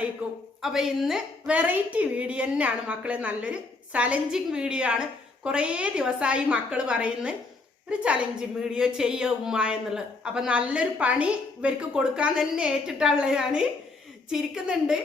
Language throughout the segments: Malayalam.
അറിയിക്കും. അപ്പൊ ഇന്ന് വെറൈറ്റി വീഡിയോ തന്നെയാണ് മക്കളെ. നല്ലൊരു ചലഞ്ചിങ് വീഡിയോ ആണ്. കുറേ ദിവസമായി മക്കൾ പറയുന്ന ഒരു ചലഞ്ചിങ് വീഡിയോ ചെയ്യ ഉമ്മ എന്നുള്ളത്. അപ്പൊ നല്ലൊരു പണി ഇവർക്ക് കൊടുക്കാൻ തന്നെ ഏറ്റിട്ടുള്ള ഞാൻ ചിരിക്കുന്നുണ്ട്.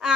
ആ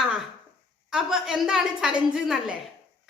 അപ്പൊ എന്താണ് ചലഞ്ച് എന്നല്ലേ?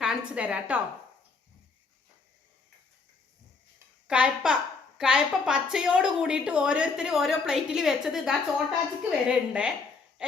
കാണിച്ചു തരാം കേട്ടോ. കയപ്പ കയപ്പ പച്ചയോട് കൂടിയിട്ട് ഓരോരുത്തർ ഓരോ പ്ലേറ്റിൽ വെച്ചത് ഇതാ ചോട്ടാച്ചിക്ക് വരെ ഉണ്ട്.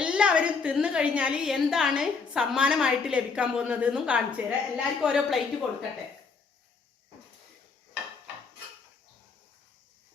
എല്ലാവരും തിന്നു കഴിഞ്ഞാൽ എന്താണ് സമ്മാനമായിട്ട് ലഭിക്കാൻ പോകുന്നത് എന്നും കാണിച്ചു തരാം. എല്ലാവർക്കും ഓരോ പ്ലേറ്റ് കൊടുക്കട്ടെ.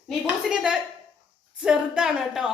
നിബൂസിന് ഇത് ചെറുതാണ് കേട്ടോ.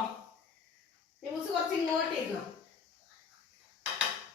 നിബൂസ് കുറച്ച് ഇങ്ങോട്ട് ഇരുന്നോ?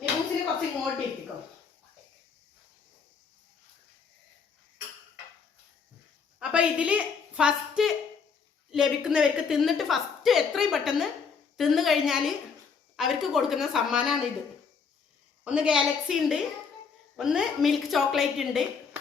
നിബൂസിന് കുറച്ച് ഇങ്ങോട്ട് ഇരുത്തിക്കോ. അപ്പൊ ഇതിൽ ഫസ്റ്റ് ലഭിക്കുന്നവർക്ക് തിന്നിട്ട് ഫസ്റ്റ് എത്രയും പെട്ടെന്ന് തിന്നു കഴിഞ്ഞാൽ അവർക്ക് കൊടുക്കുന്ന സമ്മാനമാണ് ഇത്. ഒന്ന് ഗാലക്സി ഉണ്ട് ഒന്ന് മിൽക്ക് ചോക്ലേറ്റ് ഉണ്ട്.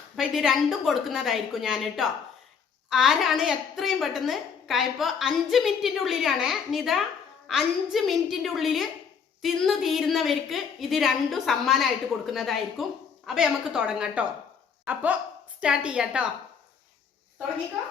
അപ്പം ഇത് രണ്ടും കൊടുക്കുന്നതായിരിക്കും ഞാൻ കേട്ടോ. ആരാണ് എത്രയും പെട്ടെന്ന് കായപ്പോൾ അഞ്ച് മിനിറ്റിന്റെ ഉള്ളിലാണ്. നിത അഞ്ച് മിനിറ്റിന്റെ ഉള്ളിൽ തിന്നു തീരുന്നവർക്ക് ഇത് രണ്ടും സമ്മാനമായിട്ട് കൊടുക്കുന്നതായിരിക്കും. അപ്പം നമുക്ക് തുടങ്ങാം കേട്ടോ. അപ്പോൾ സ്റ്റാർട്ട് ചെയ്യാം കേട്ടോ. തുടങ്ങിക്കോ.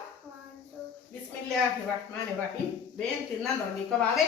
ബിസ്മില്ലാഹി റഹ്മാൻ റഹീം. വേഗം തിന്നാൻ തുടങ്ങിക്കോ. വാവേ.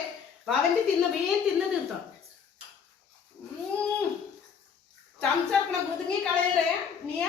വാവന്റെ തിന്ന് വേ തിന്ന് തീർത്തോ. ചമച്ചർക്കണം കുതുങ്ങി കളയറേ നീയ.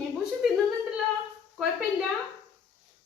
നിബുഷ് തിന്നുന്നുണ്ടല്ലോ. കുഴപ്പമില്ല.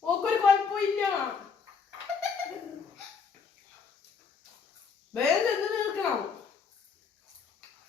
ഓക്കൊരു കുഴപ്പമില്ല. വേഗം തിന്ന് തീർക്കണം.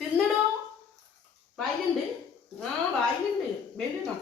തിന്നിടോ. വായിലുണ്ട്. ആ വായിലുണ്ട്. വരുന്നോ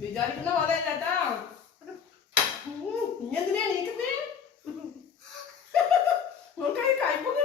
വിചാരിക്കുന്ന പോലെ അല്ല കേട്ടാ നീ എന്തിനാ നീക്കുന്നേ നോക്കായി കയ്പൊക്കെ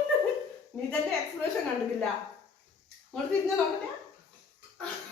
നീ തന്നെ എക്സ്പ്രഷൻ കണ്ടിട്ടില്ല. ഓൾ തിരിഞ്ഞ നോക്കട്ടെ.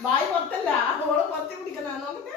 വായി പുറത്തല്ല. ഓൾ പുറത്തി പിടിക്കുന്ന നോക്കട്ടെ.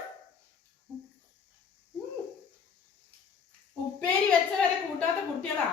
ഉപ്പേരി വെച്ച വരെ കൂട്ടാത്ത കുട്ടികളാ.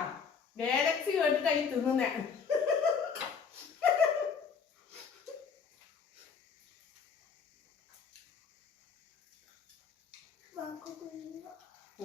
ഗാലക്സി കേട്ടിട്ടായി തിന്നുന്നേ.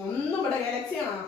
ഒന്നും ഇവിടെ ഗാലക്സിയാണോ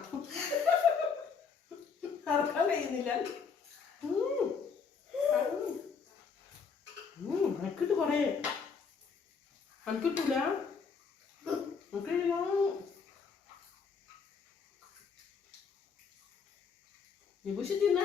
അറക്കാൻ കഴിയുന്നില്ല. കൊറേ അനക്കിട്ടൂല അനക്കില്ല നിബുഷ് തിന്ന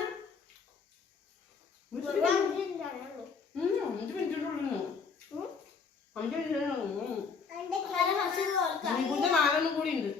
അഞ്ച് മിനിറ്റ് ഉള്ളു അഞ്ച് മിനിറ്റ് നിബുന്റെ നാലെണ്ണം കൂടി ഉണ്ട്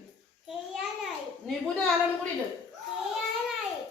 നിബുന്റെ നാലെണ്ണം കൂടി ഉണ്ട്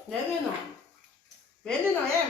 വേഗന്നോ വേഗന്നോ ഏ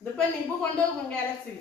ഇതിപ്പോ നിബു കൊണ്ടുപോകും ഗാലക്സി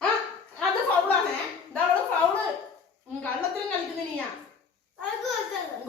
ആ അത് ഫൗളാണേ ഇതവൾ ഫൗൾ കള്ളത്തിലും കളിക്കുന്ന നീയാ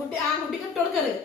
കുട്ടി ആ കുട്ടിക്ക് ഇട്ട് കൊടുക്കരുത്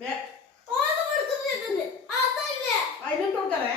വേ- അതിനിട്ട് കൊടുക്കറേ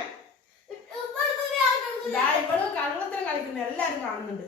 ഇതാ ഇവൾ കള്ളത്തിലും കളിക്കുന്ന എല്ലാരും കാണുന്നുണ്ട്.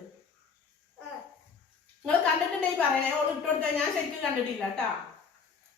നിങ്ങൾ കണ്ടിട്ടുണ്ടെങ്കിൽ പറയണേ ഓൾ ഇട്ട് ഞാൻ ശരിക്കും കണ്ടിട്ടില്ല കേട്ടാ.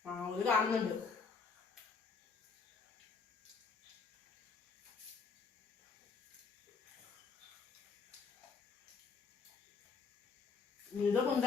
ആ ഓൾ കാണുന്നുണ്ട്.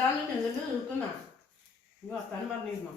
ഇത് കൊണ്ടാണ് നിന്നിട്ട് നിൽക്കുന്ന നീ വർത്താനം പറഞ്ഞിരുന്നോ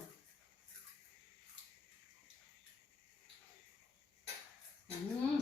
ഉം.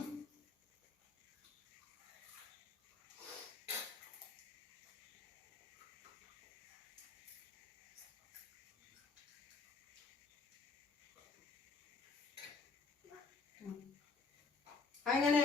അങ്ങനെ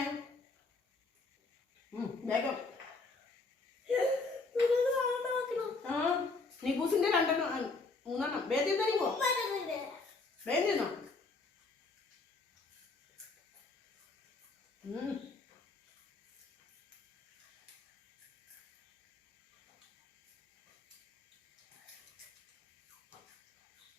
നിബൂസിന്റെ രണ്ടെണ്ണം മൂന്നെണ്ണം. വേദി തരുമോ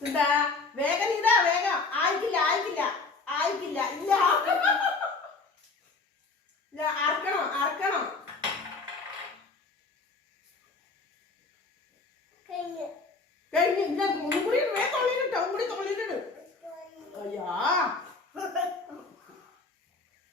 എന്താ വേഗം ഇതാ വേഗം. ആയിക്കില്ല ആയിക്കില്ല ആയിക്കില്ല. ഇല്ല. ഇല്ല ഒന്നും കൂടി വേ തൊള്ളിയിലിട്ട് അതും കൂടി തൊള്ളിയിലിട്ട് അയ്യാ.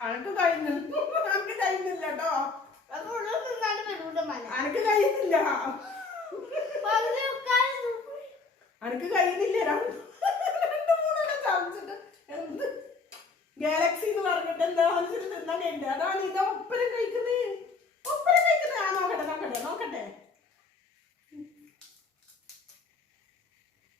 അനക്ക് കഴിയുന്നു അനക്ക് കഴിയുന്നില്ല കേട്ടോ. അനക്ക് കഴിയുന്നില്ല. അനക്ക് കഴിയുന്നില്ല. രണ്ട് രണ്ട് മൂന്നെണ്ണം ചമച്ചിട്ട് എന്ത്? ഗാലക്സി എന്ന് പറഞ്ഞിട്ട് എന്താ മനസ്സിൽ തിന്നാൻ കഴിയില്ല അതാണ് ഇത് ഒപ്പരം കഴിക്കുന്നത് ഒപ്പരം കഴിക്കുന്നത് ആ നോക്കട്ടെ നോക്കട്ടെ നോക്കട്ടെ.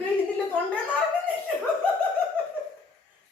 അനക്ക് ഇതില്ല തൊണ്ടെന്ന് ഇറങ്ങുന്നില്ല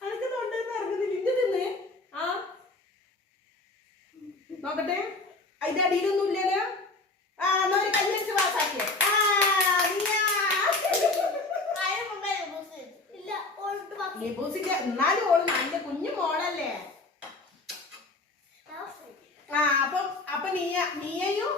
അനക്ക് തൊണ്ടെന്ന് ഇറങ്ങുന്നില്ല ഇന്ന് തിന്നേ ആ. നോക്കട്ടെ. അതിന്റെ അടിയിലൊന്നും ഇല്ലല്ലോ. ആ എന്നാ ഒരു കല്ലിച്ച് പാസ്സാക്കിയേ. ലിബൂസിന്റെ എന്നാലും ഓൾ നല്ല കുഞ്ഞു മോളല്ലേ? ആ അപ്പം അപ്പൊ നീയ നീയയും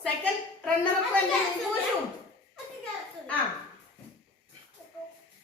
സെക്കൻഡ് റണ്ണറപ്പ് അല്ലേ ലിബൂസും? ആ.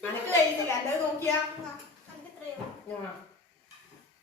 അനക്ക് കഴിയുന്നില്ല നോക്കിയാ.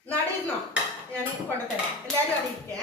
നടിയിരുന്നോ ഞാൻ കൊണ്ടുതരാം എല്ലാരും അവിടെ ഇരിക്കേ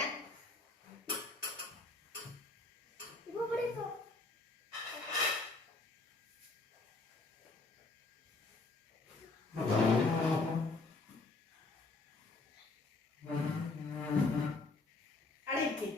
അവിടെ ഇരിക്കേ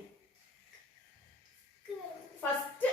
first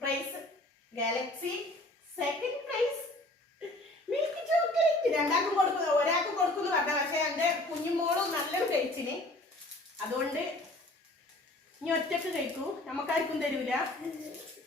prize Galaxy second prize milk chocolate രണ്ടാൾക്കും കൊടുക്കുന്നു ഒരാൾക്കും കൊടുക്കുന്നു പറഞ്ഞ പക്ഷെ എന്റെ കുഞ്ഞുമോളും നല്ലോണം അതുകൊണ്ട് ഇനി ഒറ്റയ്ക്ക് കഴിക്കൂ. നമുക്കാർക്കും തരൂല.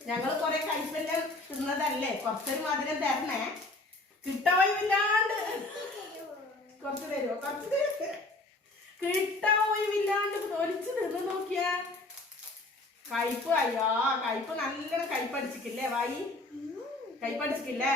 ഞങ്ങൾ കുറെ കഴിച്ചെല്ലാം തിന്നതല്ലേ? കുറച്ചൊരു മധുരം തരണേ. കിട്ടാവില്ലാണ്ട് കുറച്ച് തരുമോ കുറച്ച് തരുമോ കിട്ടാവില്ലാണ്ട് തൊലിച്ച് തിന്ന് നോക്കിയാ. കയ്പ് അയ്യോ കയ്പ് നല്ലോണം കയ്പടിച്ചിക്കില്ലേ വായി? കയ്പടിച്ചിക്കില്ലേ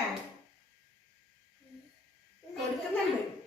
കൊടുക്കുന്നുണ്ട്.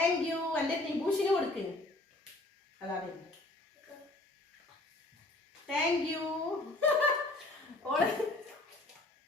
താങ്ക് യു എന്റെ നിബൂഷിന് കൊടുക്ക്. അതാ താങ്ക് യു ഓൾ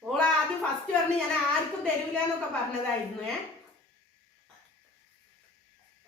ഓൾ ആദ്യം ഫസ്റ്റ് പറഞ്ഞ് ഞാൻ ആർക്കും തരൂല എന്നൊക്കെ പറഞ്ഞതായിരുന്നു ഏ?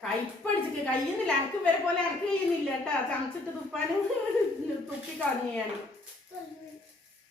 കയ്പടിച്ചിട്ട് കയ്യുന്നില്ല. അനക്ക് വരെ പോലെ അനക്ക് കഴിയുന്നില്ല കേട്ടാ. ചമച്ചിട്ട് തുപ്പാനും തുപ്പി കളഞ്ഞു ഞാൻ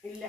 ഇല്ല.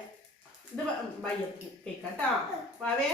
ഇത് വയ്യത്തി കേക്കാട്ടോ വാവേ.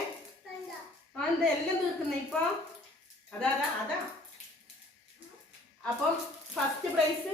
ആ എന്താ? എല്ലാം തീർക്കുന്നേ ഇപ്പൊ? അതാ അതാ അപ്പം ഫസ്റ്റ് പ്രൈസ്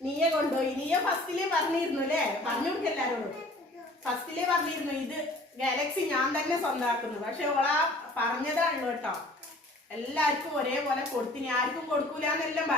നീയെ കൊണ്ടുപോയി. നീയെ ഫസ്റ്റിലേ പറഞ്ഞിരുന്നു അല്ലേ? പറഞ്ഞു എല്ലാരോടും. ഫസ്റ്റിലേ പറഞ്ഞിരുന്നു ഇത് ഗാലക്സി ഞാൻ തന്നെ സ്വന്തമാക്കുന്നു പക്ഷെ ഓളാ പറഞ്ഞതാണല്ലോ കേട്ടോ. എല്ലാവർക്കും ഒരേപോലെ കൊടുത്തിന് ആർക്കും കൊടുക്കൂല എന്നെല്ലാം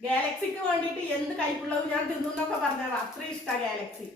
ഗാലക്സിക്ക് വേണ്ടിയിട്ട് എന്ത് കൈപ്പുള്ളതും ഞാൻ തിന്നൊക്കെ പറഞ്ഞത്. അത്രയും ഇഷ്ട ഗാലക്സി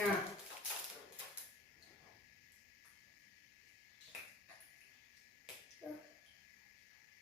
ആ.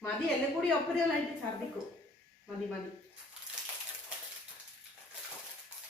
മതി എല്ലാം കൂടി ഒപ്പരകളായിട്ട് ഛർദിക്കും മതി മതി.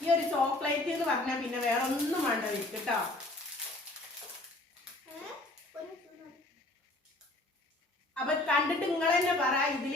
ഈ ഒരു ചോക്ലേറ്റ് എന്ന് പറഞ്ഞാൽ പിന്നെ വേറെ ഒന്നും വേണ്ട വരും കേട്ടോ. അപ്പൊ കണ്ടിട്ട് നിങ്ങൾ തന്നെ പറ ഇതിൽ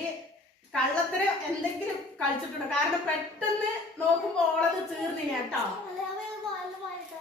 കള്ളത്തരം എന്തെങ്കിലും കളിച്ചിട്ടുണ്ടോ? കാരണം പെട്ടെന്ന് നോക്കുമ്പോ ഓളത് തീർന്നിന് കേട്ടോ.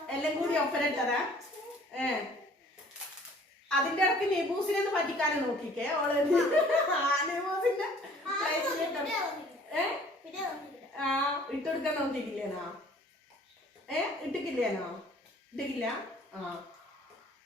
എല്ലാം കൂടി ഒപ്പരട്ടതാ ഏ. അതിന്റെ ഇടയ്ക്ക് നെബൂസിനെ ഒന്ന് പറ്റിക്കാനും നോക്കിക്കേ. ഓൾ ആ. നെബൂസിന്റെ ആ ഇട്ടുകൊടുക്കാൻ നോക്കിക്കില്ലേനോ ഏ? ഇട്ടിക്കില്ലേനോ ഇട്ടിക്കില്ല? ആ.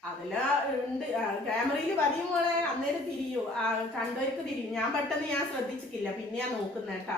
അതെല്ലാം ഉണ്ട്. ക്യാമറയിൽ പറയും പോലെ അന്നേരം തിരിയൂ. ആ കണ്ടവർക്ക് തിരിയും. ഞാൻ പെട്ടെന്ന് ഞാൻ ശ്രദ്ധിച്ചിട്ടില്ല. പിന്നെയാ നോക്കുന്നേ കേട്ടാ.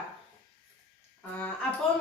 ആ അപ്പം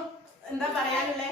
എന്താ പറയാനുള്ളേ?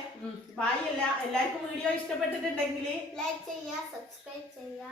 ബായി അല്ല. എല്ലാവർക്കും വീഡിയോ ഇഷ്ടപ്പെട്ടിട്ടുണ്ടെങ്കിൽ ലൈക്ക് ചെയ്യാ സബ്സ്ക്രൈബ് ചെയ്യാ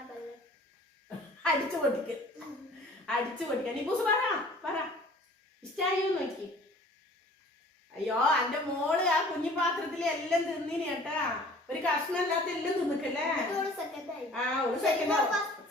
അടിച്ചു പൊട്ടിക്ക്. അടിച്ചു പൊട്ടിക്ക. നിബൂസ് പറ പറ. ഇഷ്ടായോ നോക്കി. അയ്യോ എന്റെ മോൾ ആ കുഞ്ഞു പാത്രത്തിൽ എല്ലാം തിന്നിന് കേട്ടാ. ഒരു കഷ്ണം അല്ലാത്ത എല്ലാം തിന്നിക്കല്ലേ? ആ ഒരു സെക്കൻഡ്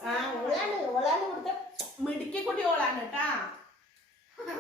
ആ ഓളാണ് ഓളാണ് കൊടുത്ത മിടുക്കി കുട്ടി ഓളാണ് കേട്ടാ.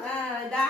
ആ ഇതാ.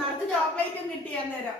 നടത്ത് ചോക്ലേറ്റും കിട്ടി അന്നേരം.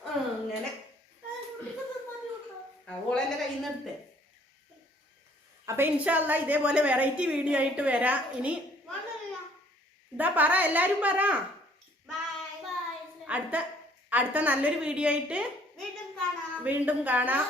അങ്ങനെ ഓളെന്റെ കയ്യിൽ നിന്ന് എടുത്തേ. അപ്പൊ ഇൻഷാല്ല ഇതേപോലെ വെറൈറ്റി വീഡിയോ ആയിട്ട് വരാം. ഇനി ഇതാ പറ എല്ലാരും പറ. അടുത്ത അടുത്ത നല്ലൊരു വീഡിയോ ആയിട്ട് വീണ്ടും കാണാം.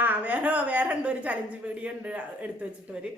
ആ വേറെ വേറെ ഉണ്ട് ഒരു ചലഞ്ച് വീഡിയോ ഉണ്ട് എടുത്തു വെച്ചിട്ട് വരും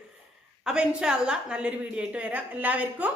അപ്പൊ ഇൻഷാല്ല നല്ലൊരു വീഡിയോ ആയിട്ട് വരാം. എല്ലാവർക്കും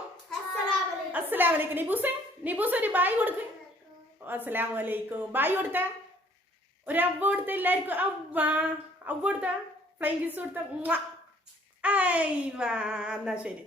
അസ്സലാമലൈക്കും. നിബൂസെ നിബൂസ് ഒരു ബായ് കൊടുക്ക്. അസ്സലാമലൈക്കും ബായ് കൊടുത്ത. ഒരു അവ കൊടുത്ത എല്ലാവർക്കും. അവ അവ കൊടുത്ത. ഫ്ലൈങ് കിസ് കൊടുത്ത. ഐ വാ എന്നാ ശരി